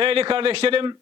Değerli kardeşlerim,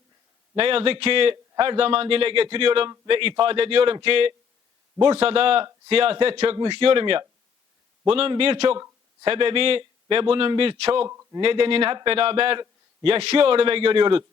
ne yazık ki her zaman dile getiriyorum ve ifade ediyorum ki Bursa'da siyaset çökmüş diyorum ya. Bunun birçok sebebi ve bunun birçok nedenini hep beraber yaşıyor ve görüyoruz.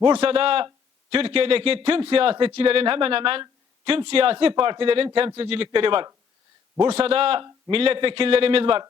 Bursa'da Türkiye'deki tüm siyasetçilerin hemen hemen tüm siyasi partilerin temsilcilikleri var. Bursa'da milletvekillerimiz var.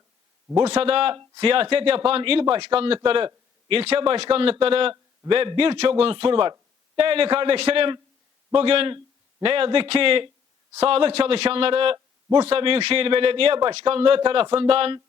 Bursa'da siyaset yapan il başkanlıkları, ilçe başkanlıkları ve birçok unsur var. Değerli kardeşlerim, bugün ne yazık ki sağlık çalışanları Bursa Büyükşehir Belediye Başkanlığı tarafından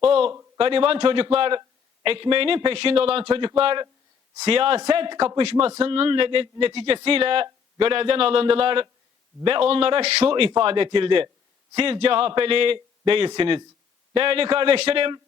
o gariban çocuklar, ekmeğinin peşinde olan çocuklar siyaset kapışmasının neticesiyle görevden alındılar ve onlara şu ifade edildi. Siz CHP'li değilsiniz. Değerli kardeşlerim,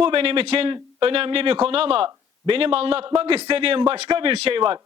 bu benim için önemli bir konu ama benim anlatmak istediğim başka bir şey var.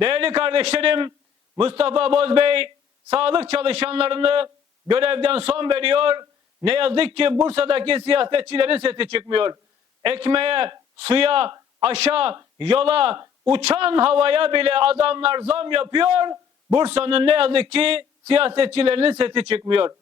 Değerli kardeşlerim, Mustafa Bozbey sağlık çalışanlarını görevden son veriyor. Ne yazık ki Bursa'daki siyasetçilerin sesi çıkmıyor. Ekmeğe, suya, aşağı, yola, uçan havaya bile adamlar zam yapıyor. Bursa'nın ne yazık ki siyasetçilerinin sesi çıkmıyor.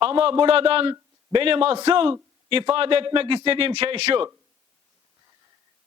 Ama buradan benim asıl ifade etmek istediğim şey şu.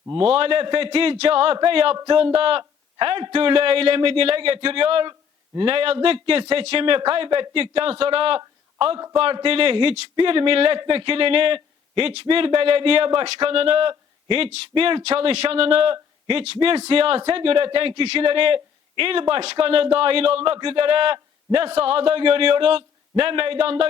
Muhalefeti CHP yaptığında her türlü eylemi dile getiriyor. Ne yazık ki seçimi kaybettikten sonra AK Partili hiçbir milletvekilini, hiçbir belediye başkanını, hiçbir çalışanını, hiçbir siyaset üreten kişileri il başkanı dahil olmak üzere ne sahada görüyoruz, ne meydanda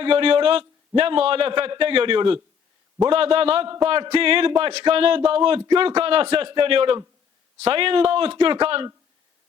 görüyoruz, ne muhalefette görüyoruz. Buradan AK Parti İl Başkanı Davut Gürkan'a sesleniyorum. Sayın Davut Gürkan,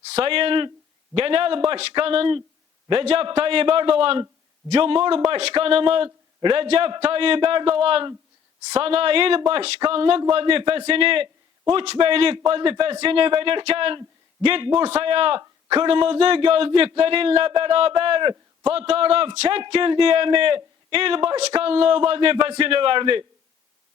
Sayın Genel Başkanın Recep Tayyip Erdoğan, Cumhurbaşkanımız Recep Tayyip Erdoğan sana il başkanlık vazifesini, uç beylik vazifesini verirken git Bursa'ya kırmızı gözlüklerinle beraber fotoğraf çekil diye mi il başkanlığı vazifesini verdi?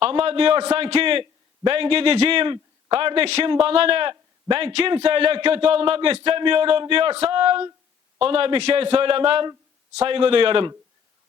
Ama diyor sanki ben gideceğim, kardeşim bana ne, ben kimseyle kötü olmak istemiyorum diyorsan ona bir şey söylemem, saygı duyarım.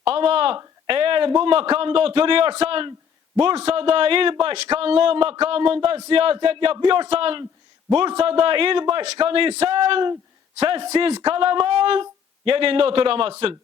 Ama eğer bu makamda oturuyorsan, Bursa'da il başkanlığı makamında siyaset yapıyorsan, Bursa'da il başkanıysan sessiz kalamaz, yerinde oturamazsın.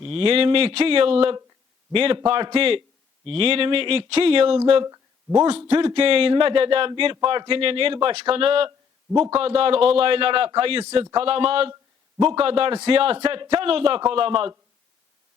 22 yıllık bir parti 22 yıllık Burs Türkiye'ye hizmet eden bir partinin il başkanı bu kadar olaylara kayıtsız kalamaz, bu kadar siyasetten uzak olamaz.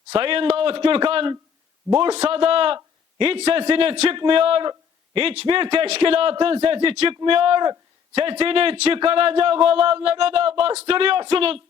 Sayın Davut Gürkan Bursa'da hiç sesini çıkmıyor, hiçbir teşkilatın sesi çıkmıyor, sesini çıkaracak olanları da bastırıyorsunuz.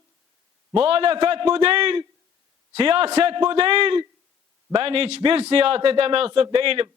Muhalefet bu değil, siyaset bu değil. Ben hiçbir siyasete mensup değilim.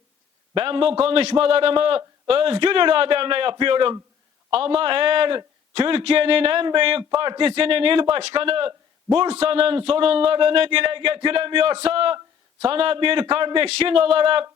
Ben bu konuşmalarımı özgür irademle yapıyorum. Ama eğer Türkiye'nin en büyük partisinin il başkanı Bursa'nın sorunlarını dile getiremiyorsa sana bir kardeşin olarak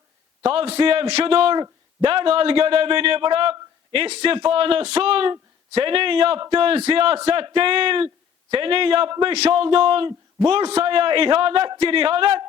tavsiyem şudur. Derhal görevini bırak, istifanı sun. Senin yaptığın siyaset değil, senin yapmış olduğun Bursa'ya ihanettir, ihanet.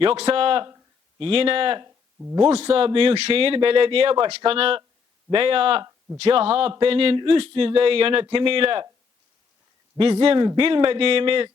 Yoksa yine Bursa Büyükşehir Belediye Başkanı veya CHP'nin üst düzey yönetimiyle bizim bilmediğimiz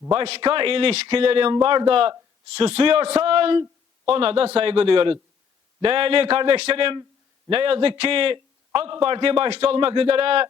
başka ilişkilerin var da susuyorsan ona da saygı duyuyoruz. Değerli kardeşlerim ne yazık ki AK Parti başta olmak üzere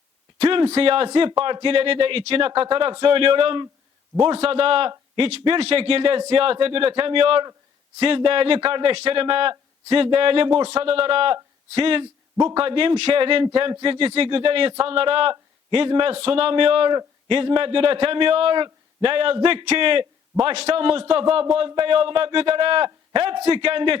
tüm siyasi partileri de içine katarak söylüyorum. Bursa'da hiçbir şekilde siyaset üretemiyor. Siz değerli kardeşlerime, siz değerli Bursalılara, siz bu kadim şehrin temsilcisi güzel insanlara hizmet sunamıyor, hizmet üretemiyor. Ne yazık ki başta Mustafa Bozbey olmak üzere hepsi kendi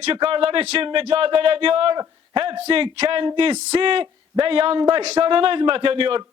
çıkarları için mücadele ediyor. Hepsi kendisi ve yandaşlarına hizmet ediyor.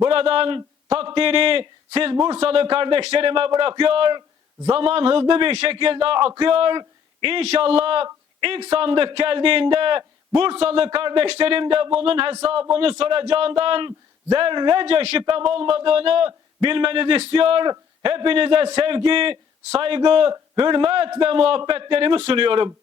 Buradan takdiri siz Bursalı kardeşlerime bırakıyor. Zaman hızlı bir şekilde akıyor. İnşallah ilk sandık geldiğinde Bursalı kardeşlerim de bunun hesabını soracağından zerrece şüphem olmadığını bilmenizi istiyor. Hepinize sevgi, saygı, hürmet ve muhabbetlerimi sunuyorum.